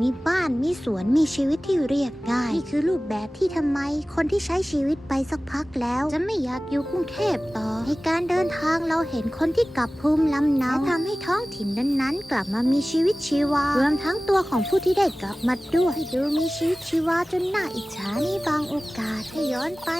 มีบ้าน มีสวน มีชีวิตที่เรียบง่าย นี่คือรูปแบบที่ทำไม คนที่ใช้ชีวิตไปสักพักแล้ว จะไม่อยากอยู่กรุงเทพต่อ ในการเดินทางเราเห็นคนที่กลับภูมิลำเนาและทำให้ท้องถิ่นนั้นๆ กลับมามีชีวิตชีวา รวมทั้งตัวของผู้ที่ได้กลับมาด้วยดูมีชีวิตชีวาจนน่าอิจฉาในบางโอกาสให้ย้อนไป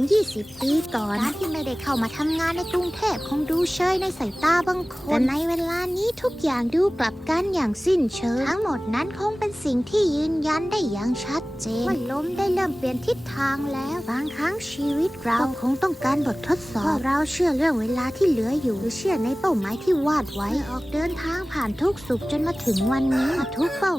10-20 ปีก่อนการที่ไม่ได้เข้ามาทำงานในกรุงเทพคงดูเชยในสายตาบางคนแต่ในเวลา ทุกอย่างดูกลับกันอย่างสิ้นเชิง ทั้งหมดนั้นคงเป็นสิ่งที่ยืนยันได้อย่างชัดเจนว่าลมได้เริ่มเปลี่ยนทิศทางแล้ว บางครั้งชีวิตเราก็คงต้องการบททดสอบว่าเราเชื่อเรื่องเวลาที่เหลืออยู่หรือเชื่อในเป้าหมายที่วาดไว้เมื่อออกเดินทางผ่านทุกสุขจนมาถึงวันนี้ทุกเป้า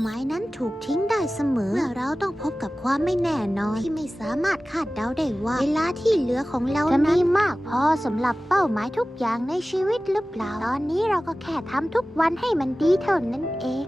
หมายนั้นถูกทิ้งได้เสมอเมื่อเราต้องพบกับความไม่แน่นอน ที่ไม่สามารถคาดเดาได้ว่า เวลาที่เหลือของเราจะมีมากพอสำหรับเป้าหมายทุกอย่างในชีวิตหรือเปล่า ตอนนี้เราก็แค่ทำทุกวันให้มันดีเท่านั้นเอง